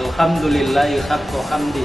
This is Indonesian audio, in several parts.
Alhamdulillahi haqqa hamdi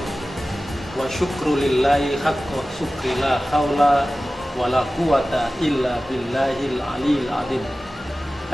wa syukru lillahi haqqa syukri la haula wa la quwata illa billahil aliyil azim.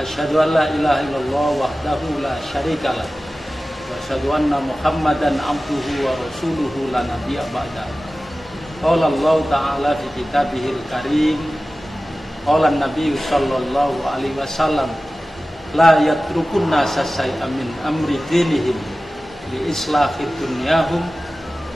Asyhadu an la ilaha illallah wahdahu la syarikalah wa asyhadu anna Muhammadan abduhu wa rasuluhu la nabiyya ba'da. Qala Allah Ta'ala fi kitabihil karim Qala Nabi sallallahu alaihi wasallam la yatrukun nasa amin amri dinihim li islahi dunyahum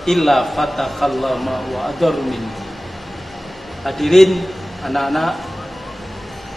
illa fatakhallama wa adar min Hadirin anak-anak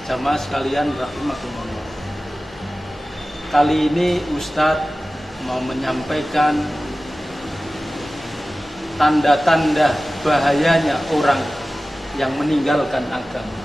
jamaah sekalian rahimakumullah. Kali ini Ustadz mau menyampaikan tanda-tanda bahayanya orang yang meninggalkan agama.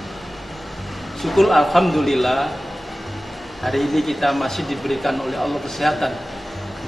Syukur Alhamdulillah hari ini kita masih diberikan oleh Allah kesehatan.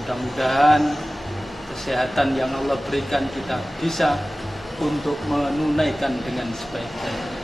Mudah-mudahan kesehatan yang Allah berikan kita bisa untuk menunaikan dengan sebaik-baiknya.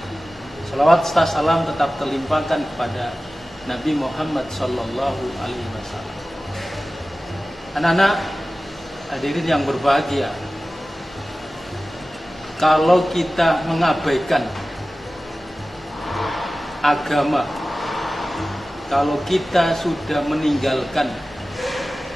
Salawat serta salam tetap terlimpahkan kepada Nabi Muhammad Sallallahu Alaihi Wasallam. Anak-anak hadirin yang berbahagia, kalau kita mengabaikan agama. Kalau kita sudah meninggalkan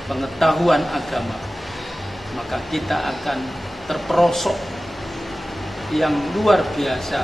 pengetahuan agama, maka kita akan terperosok yang luar biasa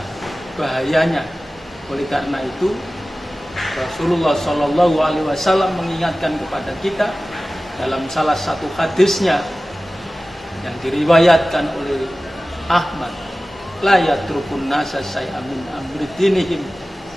bahayanya. Oleh karena itu, Rasulullah Shallallahu Alaihi Wasallam mengingatkan kepada kita dalam salah satu hadisnya yang diriwayatkan oleh Ahmad la yatrukun nasa say'amin amri dinihim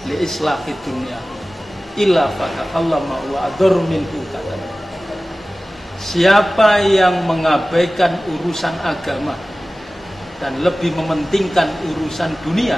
li islahi dunia illa Allah wa ador minhu kata Siapa yang mengabaikan urusan agama dan lebih mementingkan urusan dunia,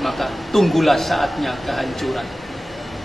maka tunggulah saatnya kehancuran.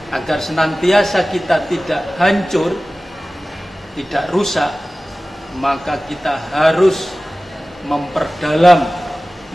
Agar senantiasa kita tidak hancur, tidak rusak, maka kita harus memperdalam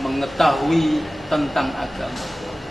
mengetahui tentang agama.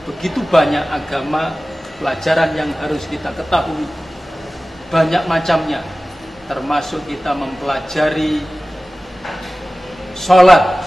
Begitu banyak agama, pelajaran yang harus kita ketahui. Banyak macamnya, termasuk kita mempelajari sholat,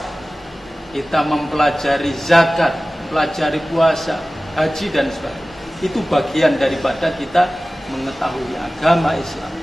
kita mempelajari zakat, mempelajari puasa, haji dan sebagainya. Itu bagian daripada kita mengetahui agama Islam.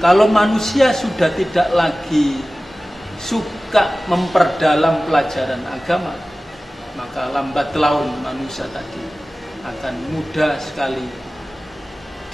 Kalau manusia sudah tidak lagi suka memperdalam pelajaran agama, maka lambat laun manusia tadi akan mudah sekali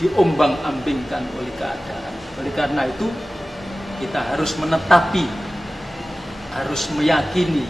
diombang-ambingkan oleh keadaan. Oleh karena itu kita harus menetapi, harus meyakini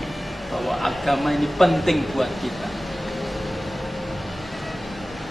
bahwa agama ini penting buat kita.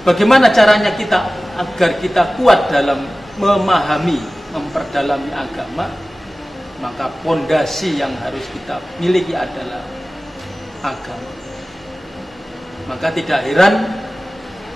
Bagaimana caranya kita agar kita kuat dalam memahami, memperdalami agama? Maka pondasi yang harus kita miliki adalah agama. Maka tidak heran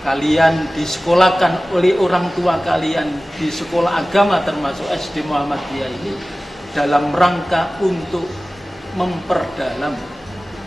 kalian disekolahkan oleh orang tua kalian di sekolah agama termasuk SD Muhammadiyah ini dalam rangka untuk memperdalam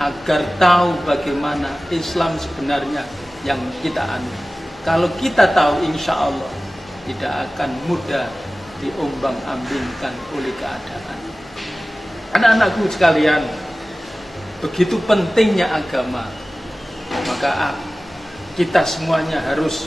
agar tahu bagaimana Islam sebenarnya yang kita anut. Kalau kita tahu insya Allah tidak akan mudah diombang-ambingkan oleh keadaan. Anak-anakku sekalian, begitu pentingnya agama maka kita semuanya harus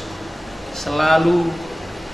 selalu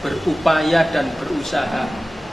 berupaya dan berusaha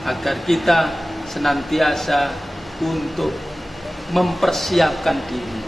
agar kita senantiasa untuk mempersiapkan diri.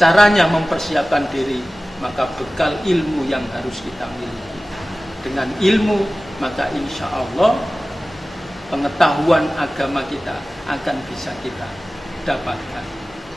Caranya mempersiapkan diri, maka bekal ilmu yang harus kita miliki. Dengan ilmu, maka insya Allah pengetahuan agama kita akan bisa kita dapatkan.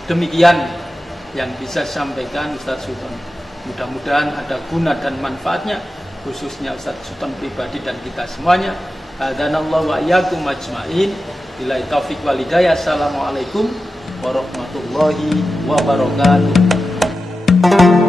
Demikian yang bisa sampaikan Ustaz Sultan. Mudah-mudahan ada guna dan manfaatnya khususnya Ustaz Sultan pribadi dan kita semuanya. Adanallahu wa iyyakum ajmain. Bila taufik wal hidayah. Assalamualaikum warahmatullahi wabarakatuh.